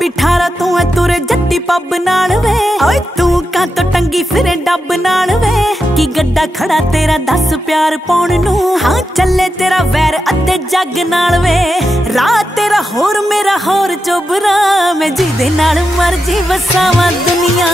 ਪਿਠਾਰਾ ਤੂੰ ਐ ਤੁਰੇ ਜੱਟੀ ਪੱਬ ਨਾਲ ਵੇ। ਓਏ ਤੂੰ ਕਾਂ ਤੋਂ ਟੰਗੀ ਫਿਰੇ ਡੱਬ ਨਾਲ ਵੇ। ਕੀ ਗੱਡਾ ਖੜਾ ਤੇਰਾ ਦੱਸ ਪਿਆਰ ਪਾਉਣ ਨੂੰ? ਹਾਂ, ਚੱਲੇ ਤੇਰਾ ਵੈਰ ਅੱਧੇ ਜੱਗ ਨਾਲ ਵੇ। ਰਾਹ ਤੇਰਾ ਹੋਰ, ਮੇਰਾ ਹੋਰ ਚੋਬਰਾ ਮੈਂ ਜਿਹਦੇ ਨਾਲ ਮਰਜ਼ੀ ਵਸਾਵਾਂ ਦੁਨੀਆ।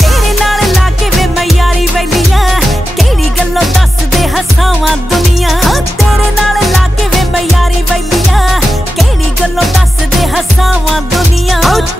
ਤੇਰੇ ਨਾਲ ਲਾ ਕੇ ਵੇ ਮੈਂ ਯਾਰੀ ਵੈਲੀਆਂ ਕਿਹੜੀ ਗੱਲੋਂ ਦੱਸ ਦੇ ਹਸਾਵਾਂ ਦੁਨੀਆ? ਹਾਂ, ਤੇਰੇ ਨਾਲ ਲਾ ਕੇ ਵੇ ਮੈਂ ਯਾਰੀ ਵੈਲੀਆਂ ਕਿਹੜੀ ਗੱਲੋਂ ਦੱਸਦੇ ਹਸਾਵਾਂ ਦੁਨੀਆ?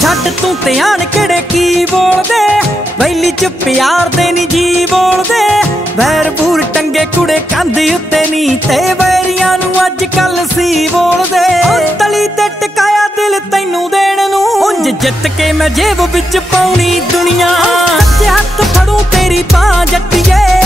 ਛੱਡ ਤੂੰ ਧਿਆਨ ਕਿਹੜੇ ਕੀ ਬੋਲਦੇ? ਵੈਲੀ ਚ ਪਿਆਰ ਦੇ ਨਹੀਂ ਜੀ ਬੋਲਦੇ। ਵੈਰ ਬੂਰ ਟੰਗੇ ਕੁੜੇ ਕੰਧ ਉੱਤੇ ਨਹੀਂ ਤੇ ਵੈਰੀਆਂ ਨੂੰ ਅੱਜ ਕੱਲ ਸੀ ਬੋਲਦੇ। ਓ ਤਲੀ ਤੇ ਟਿਕਾਇਆ ਦਿਲ ਤੈਨੂੰ ਦੇਣ ਨੂੰ। ਉਂਝ ਜਿੱਤ ਕੇ ਮੈਂ ਜੇਬ ਵਿੱਚ ਪਾਉਣੀ ਦੁਨੀਆ। ਸੱਚੇ ਹੱਥ ਫੜੂ ਤੇਰੀ ਬਾਹ ਜੱਟੀਏ।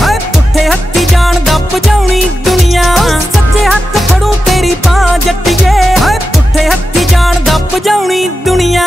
ਜਾਣ ਦੁਨੀਆ।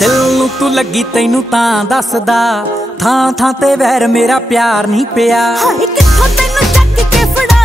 ਦਿਲ ਨੂੰ ਤੂੰ ਲੱਗੀ ਤੈਨੂੰ ਤਾਂ ਦੱਸਦਾ, ਥਾਂ ਥਾਂ ਤੇ ਵੈਰ ਮੇਰਾ ਪਿਆਰ ਨਹੀਂ ਪਿਆ। ਹਾਏ, ਕਿੱਥੋਂ ਤੈਨੂੰ ਚੱਕ ਕੇ ਫੜਾਦਾ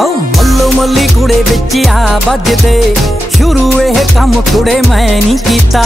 ਆਉ ਮੱਲੋ ਮੱਲੀ ਕੁੜੇ ਵਿੱਚ ਆ ਵੱਜਦੇ। ਸ਼ੁਰੂ ਇਹ ਕੰਮ ਕੁੜੇ ਮੈਂ ਨਹੀਂ ਕੀਤਾ।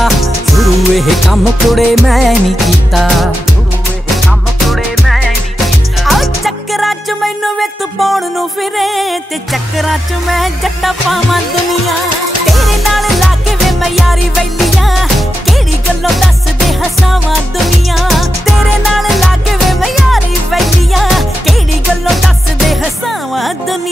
ਸ਼ੁਰੂ ਇਹ ਕੰਮ ਕੁੜੇ ਮੈਂ ਨਹੀਂ ਕੀਤਾ। ਮੈਂ ਕੀਤਾ ਚੱਕਰਾਂ 'ਚ ਮੈਨੂੰ ਵਿੱਤ ਪਾਉਣ ਨੂੰ ਫਿਰੇ ਤੇ ਚੱਕਰਾਂ 'ਚ ਮੈਂ ਜੱਟਾ ਪਾਵਾਂ ਦੁਨੀਆ।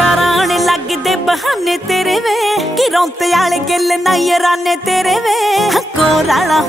ਪਿਆਰਾਂ ਨੇ ਲੱਗਦੇ ਬਹਾਨੇ ਤੇਰੇ ਵੇ। ਕਿ ਰੌਂਤੇ ਵਾਲੇ ਗਿੱਲ ਨਾ ਯਾਰਾਨੇ ਤੇਰੇ ਵੇ। ਹੱਕੋ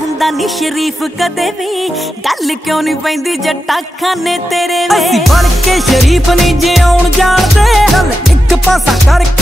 ਹੁੰਦਾ ਨੀ ਸ਼ਰੀਫ ਕਦੇ ਵੀ। ਗੱਲ ਕਿਉਂ ਨਹੀਂ ਪੈਂਦੀ ਜੱਟਾ ਖਾਨੇ ਤੇਰੇ ਅਸੀਂ ਬਣ ਕੇ ਸ਼ਰੀਫ ਨਹੀਂ ਜਿਉਣ ਜਾਣਦੇ। ਚੱਲ ਇੱਕ ਪਾਸਾ ਕਰਕੇ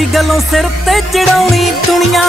ਫਿਰ ਗੱਲੋਂ ਸਿਰ ਤੇ ਚੜਾਉਣੀ ਦੁਨੀਆ।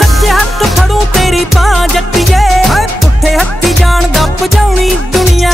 ਸੱਚੇ ਹੱਥ ਫੜੂ ਤੇਰੀ ਬਾਹ ਜੱਟੀਏ। ਹਾਏ ਪੁੱਠੇ ਹੱਥੀ ਜਾਣ ਦਾ ਭਜਾਉਣੀ ਦੁਨੀਆ।